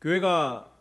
교회가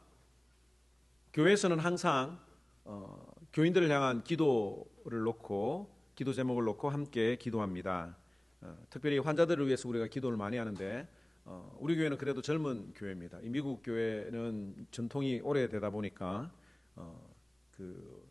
교회에서는 항상 어, 교인들을 향한 기도를 놓고 기도 제목을 놓고 함께 기도합니다. 어, 특별히 환자들을 위해서 우리가 기도를 많이 하는데 어, 우리 교회는 그래도 젊은 교회입니다. 이 미국 교회는 전통이 오래되다 보니까 어, 그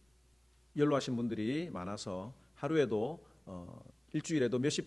연로하신 분들이 많아서 하루에도 어, 일주일에도 몇십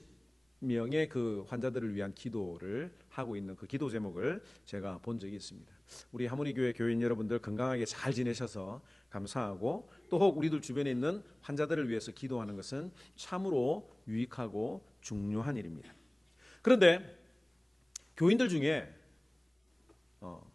명의 그 환자들을 위한 기도를 하고 있는 그 기도 제목을 제가 본 적이 있습니다. 우리 하모니 교회 교인 여러분들 건강하게 잘 지내셔서 감사하고 또 혹 우리들 주변에 있는 환자들을 위해서 기도하는 것은 참으로 유익하고 중요한 일입니다. 그런데 교인들 중에 어,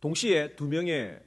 동시에 두 명의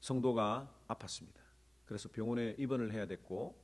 성도가 아팠습니다. 그래서 병원에 입원을 해야 됐고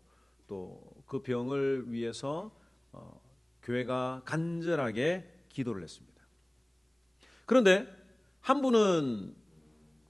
또 그 병을 위해서 어, 교회가 간절하게 기도를 했습니다. 그런데 한 분은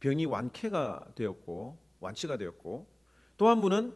병이 완쾌가 되었고 완치가 되었고 또 한 분은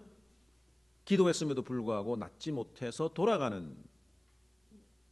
기도했음에도 불구하고 낫지 못해서 돌아가는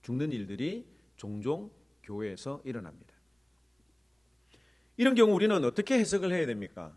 죽는 일들이 종종 교회에서 일어납니다. 이런 경우 우리는 어떻게 해석을 해야 됩니까?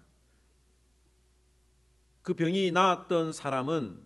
그 병이 나았던 사람은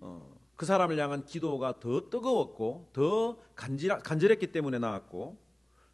어, 그 사람을 향한 기도가 더 뜨거웠고 더 간절, 간절했기 때문에 나았고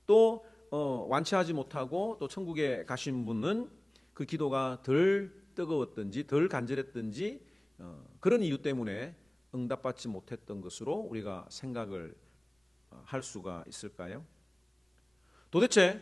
또 어, 완치하지 못하고 또 천국에 가신 분은 그 기도가 덜 뜨거웠든지 덜 간절했든지 어, 그런 이유 때문에 응답받지 못했던 것으로 우리가 생각을 어, 할 수가 있을까요? 도대체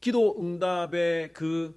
기도 응답의 그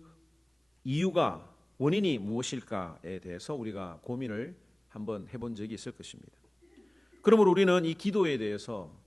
이유가 원인이 무엇일까에 대해서 우리가 고민을 한번 해본 적이 있을 것입니다. 그러므로 우리는 이 기도에 대해서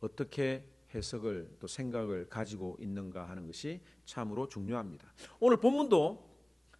어떻게 해석을 또 생각을 가지고 있는가 하는 것이 참으로 중요합니다. 오늘 본문도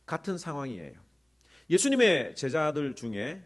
같은 상황이에요. 예수님의 제자들 중에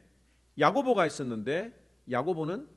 야고보가 있었는데 야고보는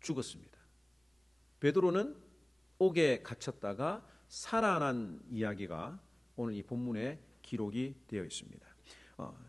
죽었습니다. 베드로는 옥에 갇혔다가 살아난 이야기가 오늘 이 본문에 기록이 되어 있습니다. 어,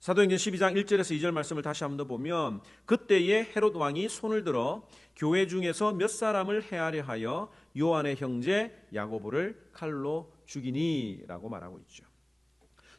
사도행전 12장 1절에서 2절 말씀을 다시 한번 더 보면 그때에 헤롯 왕이 손을 들어 교회 중에서 몇 사람을 해하려 하여 요한의 형제 야고보를 칼로 죽이니라고 말하고 있죠.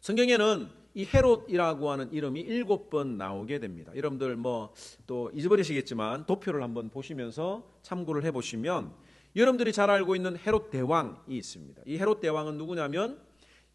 성경에는 이 헤롯이라고 하는 이름이 일곱 번 나오게 됩니다. 여러분들 뭐 또 잊어버리시겠지만 도표를 한번 보시면서 참고를 해 보시면 여러분들이 잘 알고 있는 헤롯 대왕이 있습니다. 이 헤롯 대왕은 누구냐면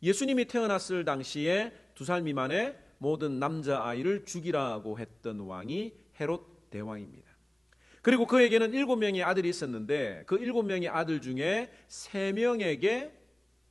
예수님이 태어났을 당시에 두 살 미만의 모든 남자 아이를 죽이라고 했던 왕이 헤롯 대왕입니다. 그리고 그에게는 일곱 명의 아들이 있었는데 그 일곱 명의 아들 중에 세 명에게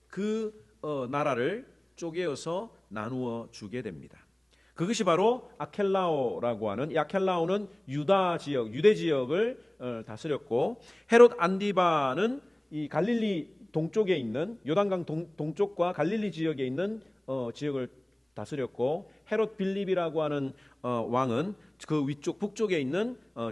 그 어, 나라를 쪼개어서 나누어 주게 됩니다. 그것이 바로 아켈라오라고 하는 이 아켈라오는 유다 지역, 유대 지역을 어, 다스렸고 헤롯 안디바는 이 갈릴리 동쪽에 있는 요단강 동, 쪽과 갈릴리 지역에 있는 어, 지역을 다스렸고 헤롯 빌립이라고 하는 어, 왕은 그 위쪽 북쪽에 있는 어,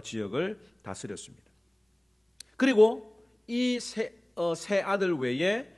지역을 다스렸습니다. 그리고 이세 어, 세 아들 외에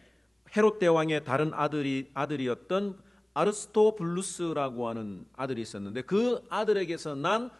헤롯 대왕의 다른 아들이 아들이었던 아르스토블루스라고 하는 아들이 있었는데 그 아들에게서 난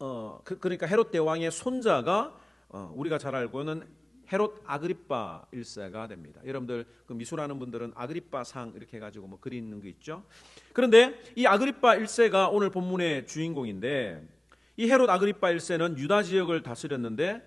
어, 그, 러니까 헤롯 대왕의 손자가 어, 우리가 잘 알고는 헤롯 아그리파 일세가 됩니다. 여러분들 그 미술하는 분들은 아그리파 상 이렇게 해가지고 뭐 그리는 거 있죠. 그런데 이 아그리파 일세가 오늘 본문의 주인공인데 이 헤롯 아그리파 일세는 유다 지역을 다스렸는데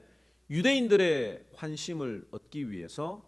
유대인들의 환심을 얻기 위해서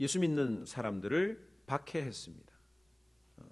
예수 믿는 사람들을 박해했습니다. 어,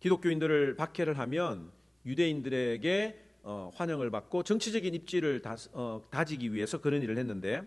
기독교인들을 박해를 하면 유대인들에게 어, 환영을 받고 정치적인 입지를 다, 어, 다지기 위해서 그런 일을 했는데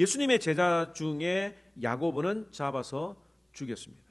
예수님의 제자 중에 야고보는 잡아서 죽였습니다.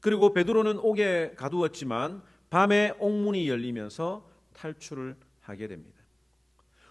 그리고 베드로는 옥에 가두었지만 밤에 옥문이 열리면서 탈출을 하게 됩니다.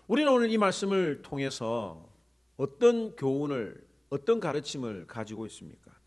우리는 오늘 이 말씀을 통해서 어떤 교훈을 어떤 가르침을 가지고 있습니까?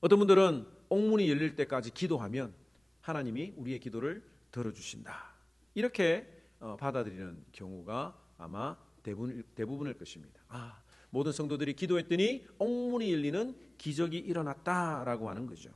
어떤 분들은 옥문이 열릴 때까지 기도하면 하나님이 우리의 기도를 들어주신다. 이렇게 어, 받아들이는 경우가 아마 대부분, 대부분일 것입니다. 아, 모든 성도들이 기도했더니 옥문이 열리는 기적이 일어났다라고 하는 거죠.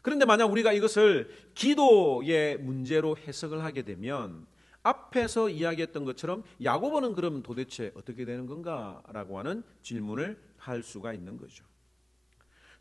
그런데 만약 우리가 이것을 기도의 문제로 해석을 하게 되면 앞에서 이야기했던 것처럼 야고보는 그럼 도대체 어떻게 되는 건가라고 하는 질문을 할 수가 있는 거죠.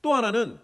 또 하나는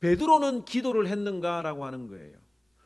베드로는 기도를 했는가라고 하는 거예요.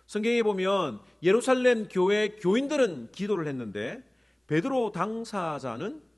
성경에 보면 예루살렘 교회 교인들은 기도를 했는데 베드로 당사자는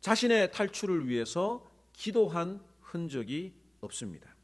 자신의 탈출을 위해서 기도한 흔적이 없습니다.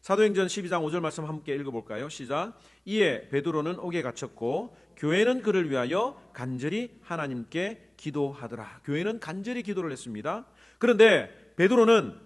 사도행전 12장 5절 말씀 함께 읽어볼까요? 시작. 이에 베드로는 옥에 갇혔고 교회는 그를 위하여 간절히 하나님께 기도하더라. 교회는 간절히 기도를 했습니다. 그런데 베드로는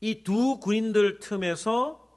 이 두 군인들 틈에서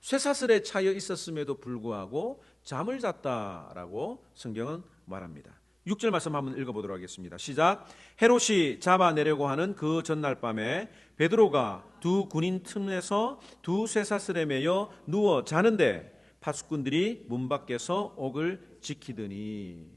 쇠사슬에 차여 있었음에도 불구하고 잠을 잤다라고 성경은 말합니다. 6절 말씀 한번 읽어보도록 하겠습니다. 시작. 헤롯이 잡아내려고 하는 그 전날 밤에 베드로가 두 군인 틈에서 두 쇠사슬에 매여 누워 자는데 파수꾼들이 문 밖에서 옥을 지키더니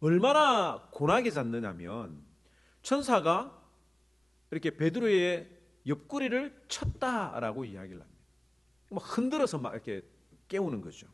얼마나 고나게 잤느냐면 천사가 이렇게 베드로의 옆구리를 쳤다라고 이야기를 합니다. 막 흔들어서 막 이렇게 깨우는 거죠.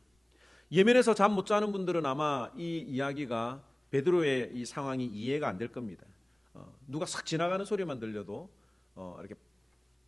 예면에서 잠 못 자는 분들은 아마 이 이야기가 베드로의 이 상황이 이해가 안 될 겁니다. 어, 누가 싹 지나가는 소리만 들려도 어, 이렇게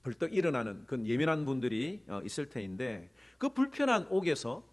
벌떡 일어나는 그런 예민한 분들이 어, 있을 테인데 그 불편한 옥에서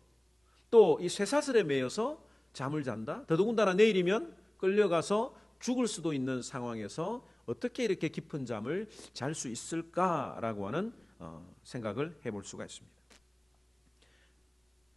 또 이 쇠사슬에 매여서 잠을 잔다. 더더군다나 내일이면 끌려가서 죽을 수도 있는 상황에서 어떻게 이렇게 깊은 잠을 잘 수 있을까라고 하는 어, 생각을 해볼 수가 있습니다.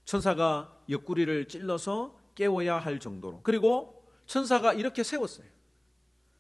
천사가 옆구리를 찔러서 깨워야 할 정도로 그리고 천사가 이렇게 세웠어요.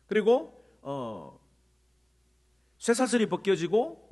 그리고 어, 쇠사슬이 벗겨지고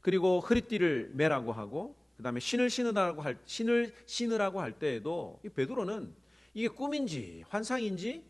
그리고 허리띠를 매라고 하고 그다음에 신을 신으라고 할 신을 신으라고 할 때에도 이 베드로는 이게 꿈인지 환상인지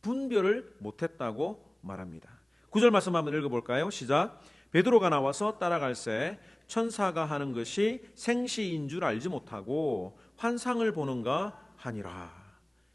분별을 못했다고 말합니다. 구절 말씀 한번 읽어볼까요? 시작. 베드로가 나와서 따라갈새 천사가 하는 것이 생시인 줄 알지 못하고 환상을 보는가 하니라.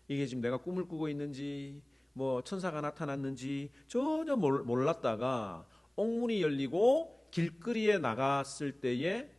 이게 지금 내가 꿈을 꾸고 있는지 뭐 천사가 나타났는지 전혀 몰랐다가 옥문이 열리고 길거리에 나갔을 때에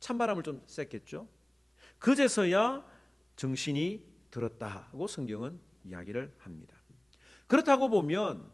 찬바람을 좀 쐈겠죠. 그제서야 정신이 들었다고 성경은 이야기를 합니다. 그렇다고 보면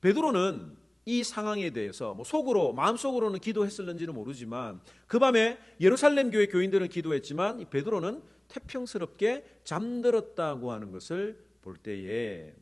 베드로는 이 상황에 대해서 뭐 속으로 마음속으로는 기도했을는지는 모르지만 그 밤에 예루살렘 교회 교인들은 기도했지만 베드로는 태평스럽게 잠들었다고 하는 것을 볼 때에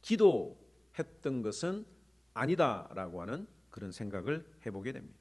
기도했던 것은 아니다라고 하는 그런 생각을 해보게 됩니다.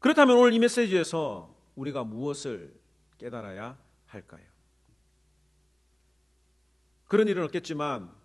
그렇다면 오늘 이 메시지에서 우리가 무엇을 깨달아야 할까요? 그런 일은 없겠지만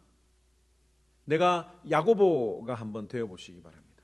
내가 야고보가 한번 되어 보시기 바랍니다.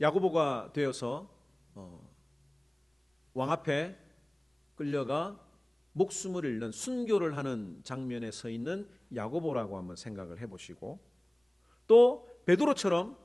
야고보가 되어서 어, 왕 앞에 끌려가 목숨을 잃는 순교를 하는 장면에 서 있는 야고보라고 한번 생각을 해보시고 또 베드로처럼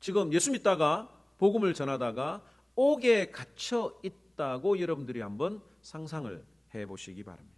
지금 예수 믿다가 복음을 전하다가 옥에 갇혀 있다고 여러분들이 한번 상상을 해보시기 바랍니다.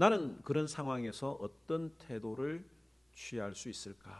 나는 그런 상황에서 어떤 태도를 취할 수 있을까?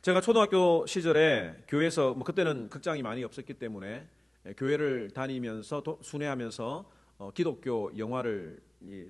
제가 초등학교 시절에 교회에서 뭐 그때는 극장이 많이 없었기 때문에 교회를 다니면서 순회하면서 어, 기독교 영화를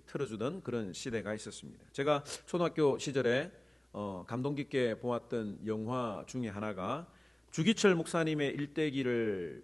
틀어주던 그런 시대가 있었습니다. 제가 초등학교 시절에 어, 감동 깊게 보았던 영화 중에 하나가 주기철 목사님의 일대기를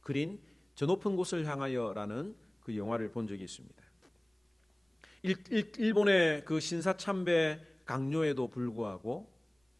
그린 저 높은 곳을 향하여라는 그 영화를 본 적이 있습니다. 일, 일 본의그 신사 참배 강요에도 불구하고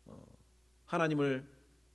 어, 하나님을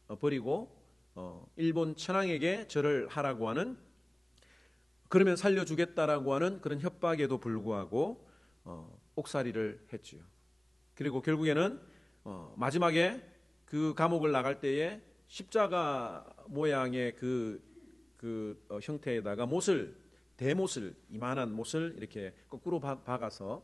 어, 버리고 어, 일본 천황에게 절을 하라고 하는 그러면 살려주겠다라고 하는 그런 협박에도 불구하고 어, 옥살이를 했지요. 그리고 결국에는 어, 마지막에 그 감옥을 나갈 때에 십자가 모양의 그, 그 어, 형태에다가 못을 대못을 이만한 못을 이렇게 거꾸로 박아서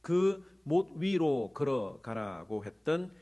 그 못 위로 걸어가라고 했던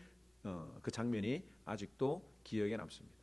어, 그 장면이 아직도 기억에 남습니다.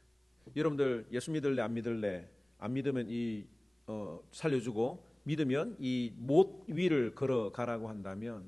여러분들 예수 믿을래 안 믿을래 안 믿으면 이 어, 살려주고 믿으면 이 못 위를 걸어가라고 한다면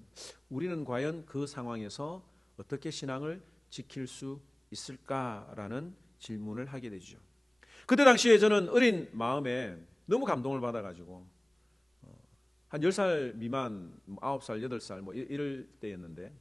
우리는 과연 그 상황에서 어떻게 신앙을 지킬 수 있을까라는 질문을 하게 되죠. 그때 당시에 저는 어린 마음에 너무 감동을 받아가지고 어, 한 10살 미만, 뭐 9살, 8살 뭐 이- 이럴 때였는데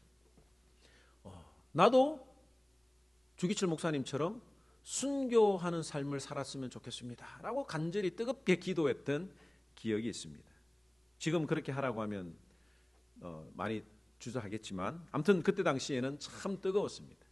어, 나도 주기철 목사님처럼 순교하는 삶을 살았으면 좋겠습니다. 라고 간절히 뜨겁게 기도했던 기억이 있습니다. 지금 그렇게 하라고 하면 어, 많이 주저하겠지만 아무튼 그때 당시에는 참 뜨거웠습니다.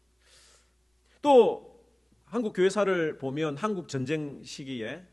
또 한국 교회사를 보면 한국 전쟁 시기에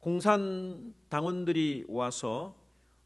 공산 당원들이 와서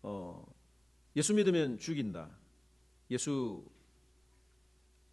어, 예수 믿으면 죽인다. 예수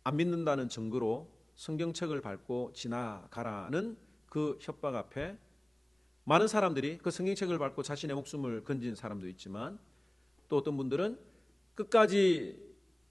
안 믿는다는 증거로 성경책을 밟고 지나가라는 그 협박 앞에 많은 사람들이 그 성경책을 밟고 자신의 목숨을 건진 사람도 있지만 또 어떤 분들은 끝까지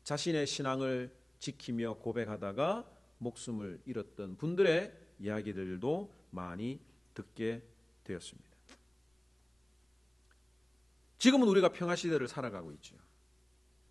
자신의 신앙을 지키며 고백하다가 목숨을 잃었던 분들의 이야기들도 많이 듣게 되었습니다. 지금은 우리가 평화 시대를 살아가고 있죠.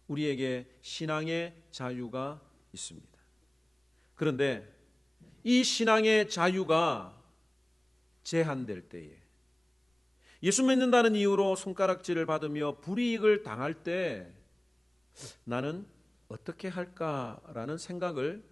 우리에게 신앙의 자유가 있습니다. 그런데 이 신앙의 자유가 제한될 때에 예수 믿는다는 이유로 손가락질을 받으며 불이익을 당할 때 나는 어떻게 할까라는 생각을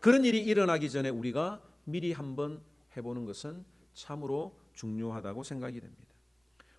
그런 일이 일어나기 전에 우리가 미리 한번 해보는 것은 참으로 중요하다고 생각이 됩니다.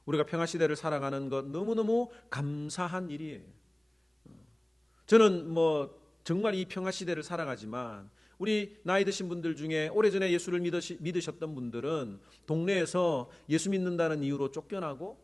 우리가 평화 시대를 살아가는 것 너무너무 감사한 일이에요. 저는 뭐 정말 이 평화 시대를 살아가지만 우리 나이 드신 분들 중에 오래전에 예수를 믿으시, 믿으셨던 분들은 동네에서 예수 믿는다는 이유로 쫓겨나고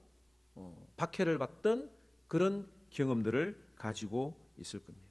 어, 박해를 받던 그런 경험들을 가지고 있을 겁니다.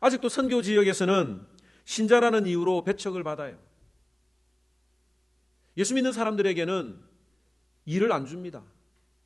아직도 선교 지역에서는 신자라는 이유로 배척을 받아요. 예수 믿는 사람들에게는 일을 안 줍니다.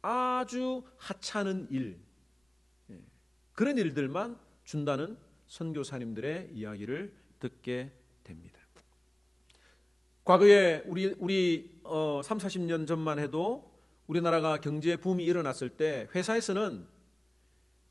아주 하찮은 일, 예, 그런 일들만 준다는 선교사님들의 이야기를 듣게 됩니다. 과거에 우리 우리 어 3, 40년 전만 해도 우리나라가 경제 붐이 일어났을 때 회사에서는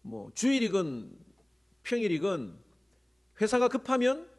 뭐 주일이건 평일이건 회사가 급하면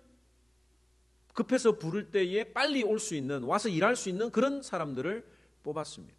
급해서 부를 때에 빨리 올 수 있는 와서 일할 수 있는 그런 사람들을 뽑았습니다.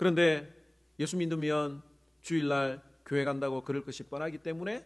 그런데 예수 믿으면 주일날 교회 간다고 그럴 것이 뻔하기 때문에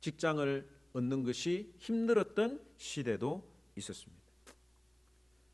직장을 얻는 것이 힘들었던 시대도 있었습니다.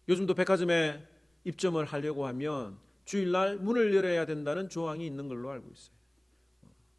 요즘도 백화점에 입점을 하려고 하면 주일날 문을 열어야 된다는 조항이 있는 걸로 알고 있어요.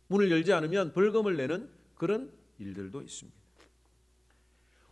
문을 열지 않으면 벌금을 내는 그런 일들도 있습니다.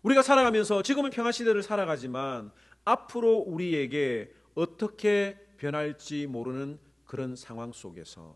우리가 살아가면서 지금은 평화 시대를 살아가지만 앞으로 우리에게 어떻게 변할지 모르는 그런 상황 속에서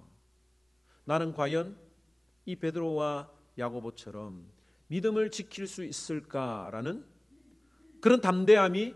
나는 과연 이 베드로와 야고보처럼 믿음을 지킬 수 있을까라는 그런 담대함이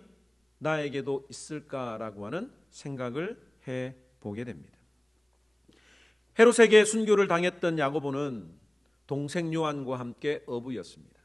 나에게도 있을까라고 하는 생각을 해 보게 됩니다. 헤롯에게 순교를 당했던 야고보는 동생 요한과 함께 어부였습니다.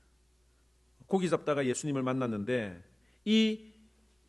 고기 잡다가 예수님을 만났는데 이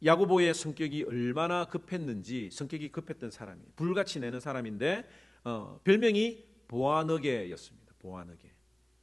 야고보의 성격이 얼마나 급했는지 성격이 급했던 사람이 불같이 내는 사람인데 어, 별명이 보아너게였습니다. 보아너게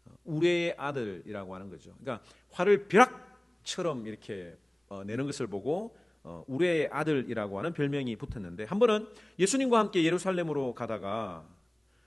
어, 우레의 아들이라고 하는 거죠. 그러니까 화를 벼락처럼 이렇게 어, 내는 것을 보고 어, 우레의 아들이라고 하는 별명이 붙었는데 한 번은 예수님과 함께 예루살렘으로 가다가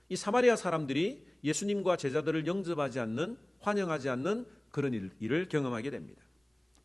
이 사마리아 사람들이 예수님과 제자들을 영접하지 않는 환영하지 않는 그런 일, 을 경험하게 됩니다.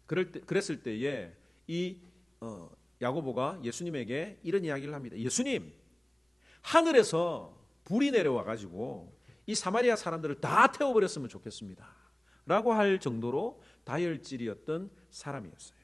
그럴 때, 그랬을 때에 이 어, 야고보가 예수님에게 이런 이야기를 합니다. 예수님, 하늘에서 불이 내려와 가지고 이 사마리아 사람들을 다 태워버렸으면 좋겠습니다. 라고 할 정도로 다혈질이었던 사람이었어요.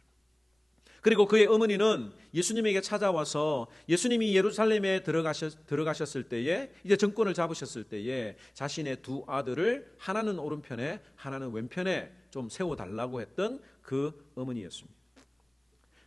그리고 그의 어머니는 예수님에게 찾아와서 예수님이 예루살렘에 들어가셨, 들어가셨을 때에 이제 정권을 잡으셨을 때에 자신의 두 아들을 하나는 오른편에 하나는 왼편에 좀 세워달라고 했던 그 어머니였습니다.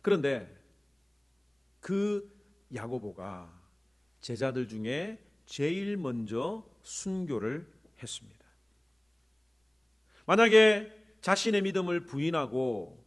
그런데 그 야고보가 제자들 중에 제일 먼저 순교를 했습니다. 만약에 자신의 믿음을 부인하고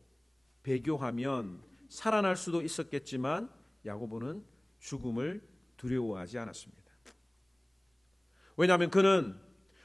배교하면 살아날 수도 있었겠지만 야고보는 죽음을 두려워하지 않았습니다. 왜냐하면 그는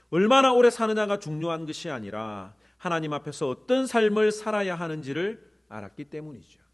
얼마나 오래 사느냐가 중요한 것이 아니라 하나님 앞에서 어떤 삶을 살아야 하는지를 알았기 때문이죠.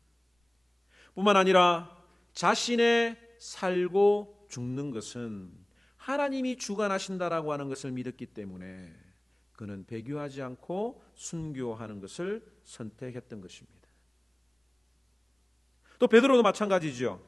뿐만 아니라 자신의 살고 죽는 것은 하나님이 주관하신다라고 하는 것을 믿었기 때문에 그는 배교하지 않고 순교하는 것을 선택했던 것입니다. 또 베드로도 마찬가지죠.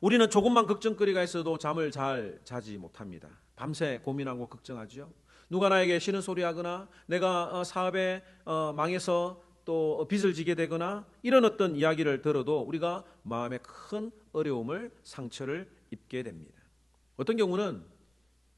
우리는 조금만 걱정거리가 있어도 잠을 잘 자지 못합니다. 밤새 고민하고 걱정하죠. 누가 나에게 싫은 소리 하거나 내가 어, 사업에 어, 망해서 또 빚을 지게 되거나 이런 어떤 이야기를 들어도 우리가 마음에 큰 어려움을 상처를 입게 됩니다. 어떤 경우는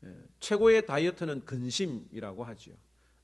예, 최고의 다이어트는 근심이라고 하죠.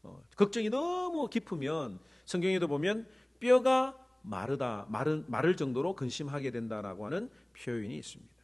어, 걱정이 너무 깊으면 성경에도 보면 뼈가 마르다 마른, 마를 정도로 근심하게 된다라고 하는 표현이 있습니다.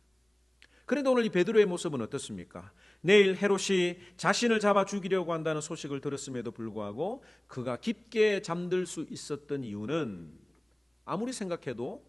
그런데 오늘 이 베드로의 모습은 어떻습니까? 내일 헤롯이 자신을 잡아 죽이려고 한다는 소식을 들었음에도 불구하고 그가 깊게 잠들 수 있었던 이유는 아무리 생각해도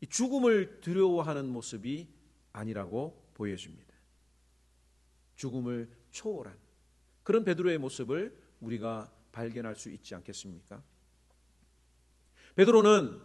이 죽음을 두려워하는 모습이 아니라고 보여집니다. 죽음을 초월한 그런 베드로의 모습을 우리가 발견할 수 있지 않겠습니까? 베드로는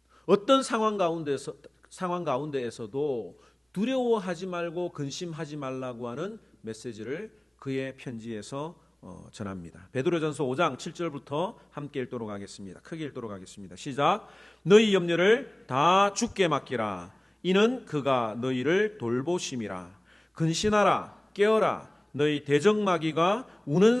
어떤 상황 가운데서 상황 가운데에서도 두려워하지 말고 근심하지 말라고 하는 메시지를 그의 편지에서 어, 전합니다. 베드로전서 5장 7절부터 함께 읽도록 하겠습니다. 크게 읽도록 하겠습니다. 시작. 너희 염려를 다 주께 맡기라. 이는 그가 너희를 돌보심이라. 근신하라. 깨어라. 너희 대적마귀가 우는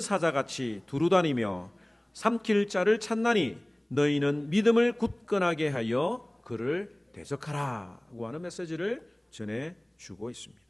사자같이 두루다니며 삼킬 자를 찾나니 너희는 믿음을 굳건하게 하여 그를 대적하라고 하는 메시지를 전해 주고 있습니다.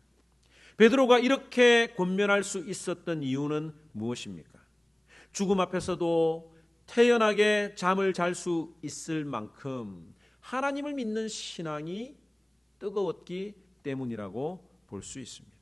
베드로가 이렇게 권면할 수 있었던 이유는 무엇입니까? 죽음 앞에서도 태연하게 잠을 잘 수 있을 만큼 하나님을 믿는 신앙이 뜨거웠기 때문이라고 볼 수 있습니다.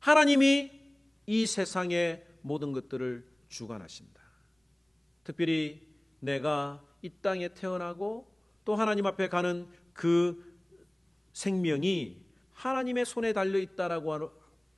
하나님이 이 세상의 모든 것들을 주관하신다. 특별히 내가 이 땅에 태어나고 또 하나님 앞에 가는 그 생명이 하나님의 손에 달려 있다라고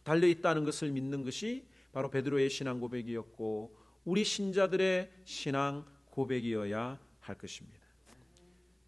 달려 있다는 것을 믿는 것이 바로 베드로의 신앙 고백이었고 우리 신자들의 신앙 고백이어야 할 것입니다.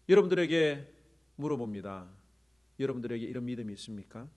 여러분들에게 물어봅니다. 여러분들에게 이런 믿음이 있습니까?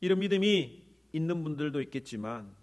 이런 믿음이 있는 분들도 있겠지만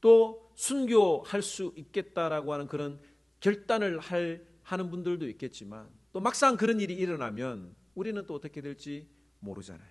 또 순교할 수 있겠다라고 하는 그런 결단을 할 하는 분들도 있겠지만 또 막상 그런 일이 일어나면 우리는 또 어떻게 될지 모르잖아요.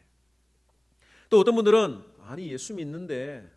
또 어떤 분들은 아니 예수 믿는데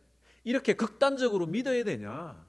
이렇게 극단적으로 믿어야 되냐?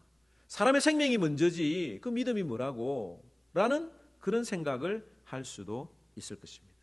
사람의 생명이 먼저지 그 믿음이 뭐라고? 라는 그런 생각을 할 수도 있을 것입니다.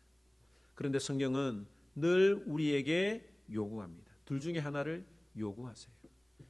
그런데 성경은 늘 우리에게 요구합니다. 둘 중에 하나를 요구하세요.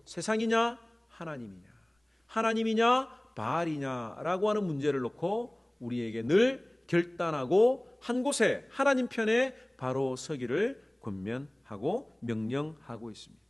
세상이냐 하나님이냐 하나님이냐 바알이냐라고 하는 문제를 놓고 우리에게 늘 결단하고 한 곳에 하나님 편에 바로 서기를 권면하고 명령하고 있습니다.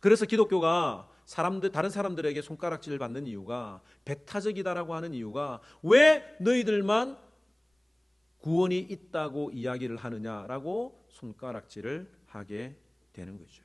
그래서 기독교가 사람들 다른 사람들에게 손가락질을 받는 이유가 배타적이다라고 하는 이유가 왜 너희들만 구원이 있다고 이야기를 하느냐라고 손가락질을 하게 되는 거죠.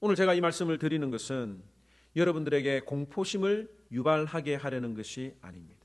오늘 제가 이 말씀을 드리는 것은 여러분들에게 공포심을 유발하게 하려는 것이 아닙니다.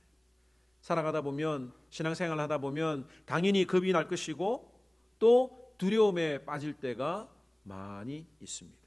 살아가다 보면 신앙생활 하다 보면 당연히 겁이 날 것이고 또 두려움에 빠질 때가 많이 있습니다.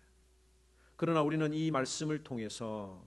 그러나 우리는 이 말씀을 통해서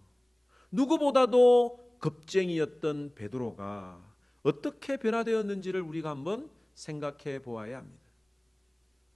누구보다도 겁쟁이였던 베드로가 어떻게 변화되었는지를 우리가 한번 생각해 보아야 합니다.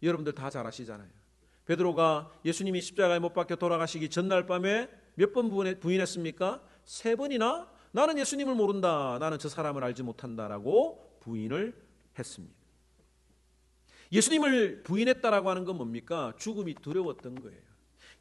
여러분들 다 잘 아시잖아요. 베드로가 예수님이 십자가에 못 박혀 돌아가시기 전날 밤에 몇 번 부인했습니까? 세 번이나 나는 예수님을 모른다. 나는 저 사람을 알지 못한다라고 부인을 했습니다. 예수님을 부인했다라고 하는 건 뭡니까? 죽음이 두려웠던 거예요.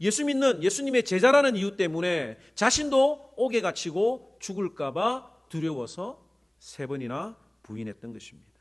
예수 믿는 예수님의 제자라는 이유 때문에 자신도 옥에 갇히고 죽을까봐 두려워서 세 번이나 부인했던 것입니다.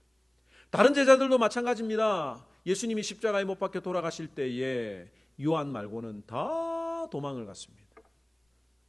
다른 제자들도 마찬가지입니다. 예수님이 십자가에 못 박혀 돌아가실 때에 요한 말고는 다 도망을 갔습니다.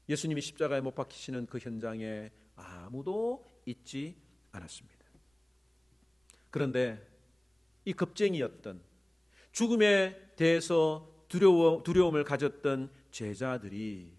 예수님이 십자가에 못 박히시는 그 현장에 아무도 있지 않았습니다. 그런데 이 겁쟁이였던 죽음에 대해서 두려워, 두려움을 가졌던 제자들이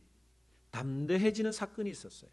담대해지는 사건이 있었어요.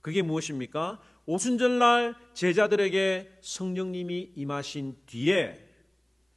그게 무엇입니까? 오순절날 제자들에게 성령님이 임하신 뒤에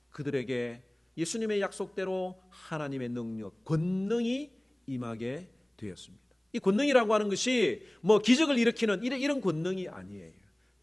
그들에게 예수님의 약속대로 하나님의 능력, 권능이 임하게 되었습니다. 이 권능이라고 하는 것이 뭐 기적을 일으키는 이런, 이런 권능이 아니에요.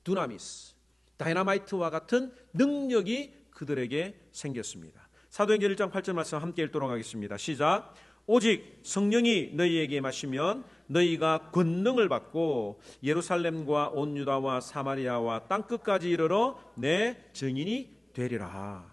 두나미스, 다이나마이트와 같은 능력이 그들에게 생겼습니다. 사도행전 1장 8절 말씀 함께 읽도록 하겠습니다. 시작. 오직 성령이 너희에게 마시면 너희가 권능을 받고 예루살렘과 온 유다와 사마리아와 땅 끝까지 이르러 내 증인이 되리라.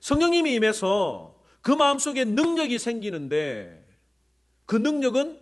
성령님이 임해서 그 마음속에 능력이 생기는데 그 능력은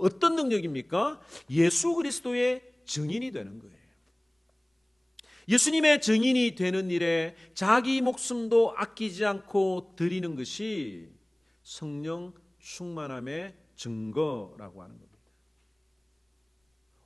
어떤 능력입니까? 예수 그리스도의 증인이 되는 거예요. 예수님의 증인이 되는 일에 자기 목숨도 아끼지 않고 드리는 것이 성령 충만함의 증거라고 하는 겁니다.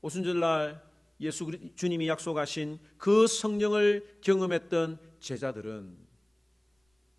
오순절날 예수 주님이 약속하신 그 성령을 경험했던 제자들은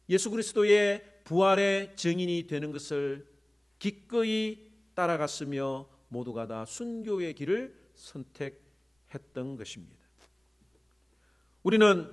예수 그리스도의 부활의 증인이 되는 것을 기꺼이 따라갔으며 모두가 다 순교의 길을 선택했던 것입니다. 우리는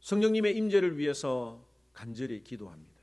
성령님의 임재를 위해서 간절히 기도합니다.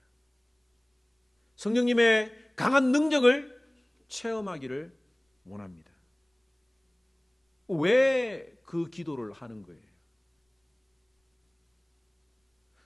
성령님의 강한 능력을 체험하기를 원합니다. 왜 그 기도를 하는 거예요?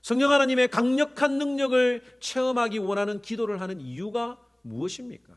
성령 하나님의 강력한 능력을 체험하기 원하는 기도를 하는 이유가 무엇입니까?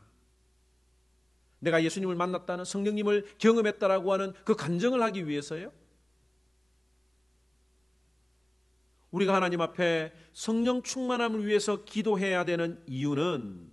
내가 예수님을 만났다는 성령님을 경험했다라고 하는 그 간정을 하기 위해서요? 우리가 하나님 앞에 성령 충만함을 위해서 기도해야 되는 이유는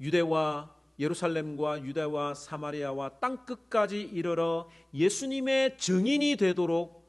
유대와 예루살렘과 유대와 사마리아와 땅 끝까지 이르러 예수님의 증인이 되도록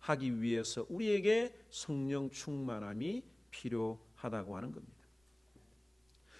하기 위해서 우리에게 성령 충만함이 필요하다고 하는 겁니다.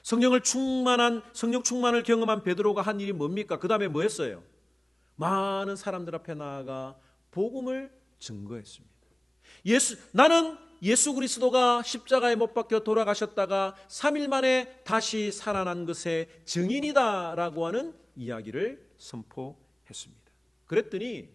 성령을 충만한 성령 충만을 경험한 베드로가 한 일이 뭡니까? 그다음에 뭐 했어요? 많은 사람들 앞에 나아가 복음을 증거했습니다. 예수 나는 예수 그리스도가 십자가에 못 박혀 돌아가셨다가 3일 만에 다시 살아난 것의 증인이다라고 하는 이야기를 선포했습니다. 그랬더니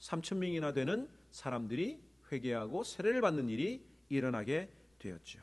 3천 명이나 되는 사람들이 회개하고 세례를 받는 일이 일어나게 되었죠.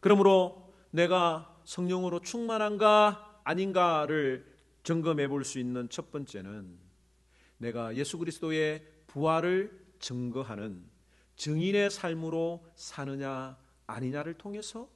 그러므로 내가 성령으로 충만한가 아닌가를 점검해 볼 수 있는 첫 번째는 내가 예수 그리스도의 부활을 증거하는 증인의 삶으로 사느냐 아니냐를 통해서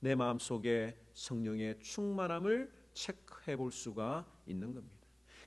내 마음속에 성령의 충만함을 체크해 볼 수가 있는 겁니다.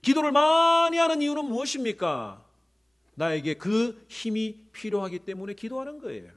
기도를 많이 하는 이유는 무엇입니까? 나에게 그 힘이 필요하기 때문에 기도하는 거예요.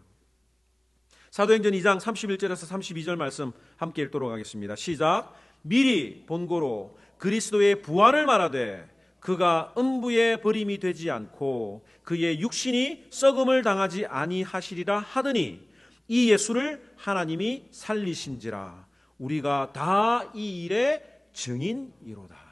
사도행전 2장 31절에서 32절 말씀 함께 읽도록 하겠습니다. 시작. 미리 본고로 그리스도의 부활을 말하되 그가 음부의 버림이 되지 않고 그의 육신이 썩음을 당하지 아니하시리라 하더니 이 예수를 하나님이 살리신지라 우리가 다 이 일의 증인이로다.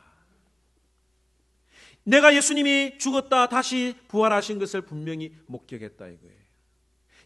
내가 예수님이 죽었다 다시 부활하신 것을 분명히 목격했다 이거예요.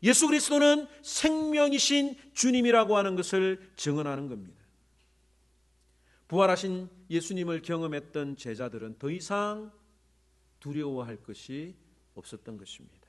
예수 그리스도는 생명이신 주님이라고 하는 것을 증언하는 겁니다. 부활하신 예수님을 경험했던 제자들은 더 이상 두려워할 것이 없었던 것입니다.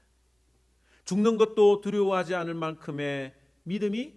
죽는 것도 두려워하지 않을 만큼의 믿음이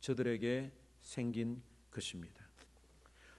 저들에게 생긴 것입니다.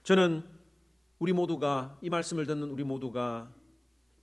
저는 우리 모두가 이 말씀을 듣는 우리 모두가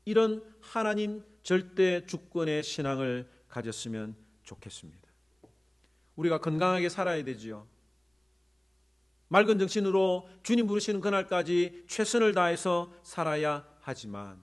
이런 하나님 절대 주권의 신앙을 가졌으면 좋겠습니다. 우리가 건강하게 살아야 되지요. 맑은 정신으로 주님 부르시는 그날까지 최선을 다해서 살아야 하지만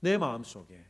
내 마음속에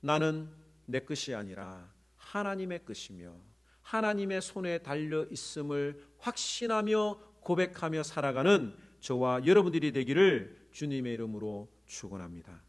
나는 내 것이 아니라 하나님의 것이며 하나님의 손에 달려 있음을 확신하며 고백하며 살아가는 저와 여러분들이 되기를 주님의 이름으로 축원합니다.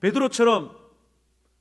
베드로처럼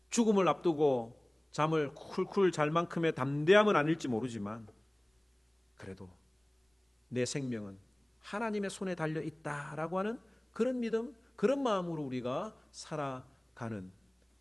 죽음을 앞두고 잠을 쿨쿨 잘 만큼의 담대함은 아닐지 모르지만 그래도 내 생명은 하나님의 손에 달려 있다라고 하는 그런 믿음, 그런 마음으로 우리가 살아가는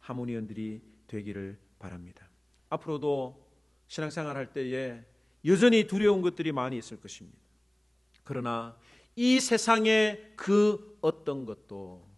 하모니언들이 되기를 바랍니다. 앞으로도 신앙생활 할 때에 여전히 두려운 것들이 많이 있을 것입니다. 그러나 이 세상의 그 어떤 것도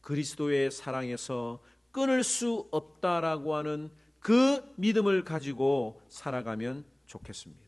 그리스도의 사랑에서 끊을 수 없다라고 하는 그 믿음을 가지고 살아가면 좋겠습니다.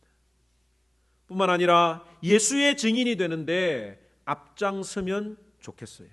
뿐만 아니라 예수의 증인이 되는데 앞장서면 좋겠어요.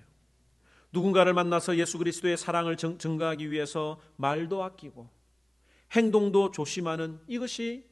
누군가를 만나서 예수 그리스도의 사랑을 증, 증가하기 위해서 말도 아끼고 행동도 조심하는 이것이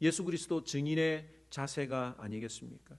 예수 그리스도 증인의 자세가 아니겠습니까?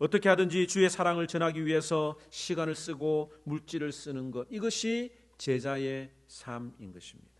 어떻게 하든지 주의 사랑을 전하기 위해서 시간을 쓰고 물질을 쓰는 것 이것이 제자의 삶인 것입니다.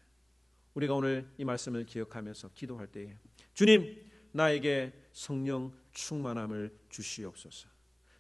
우리가 오늘 이 말씀을 기억하면서 기도할 때에 주님 나에게 성령 충만함을 주시옵소서.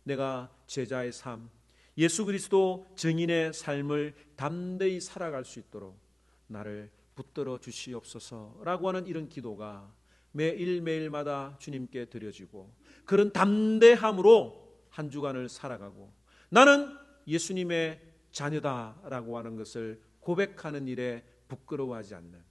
내가 제자의 삶, 예수 그리스도 증인의 삶을 담대히 살아갈 수 있도록 나를 붙들어 주시옵소서라고 하는 이런 기도가 매일매일마다 주님께 드려지고 그런 담대함으로 한 주간을 살아가고 나는 예수님의 자녀다라고 하는 것을 고백하는 일에 부끄러워하지 않는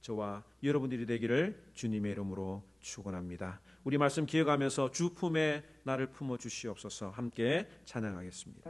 저와 여러분들이 되기를 주님의 이름으로 축원합니다. 우리 말씀 기억하면서 주 품에 나를 품어 주시옵소서 함께 찬양하겠습니다.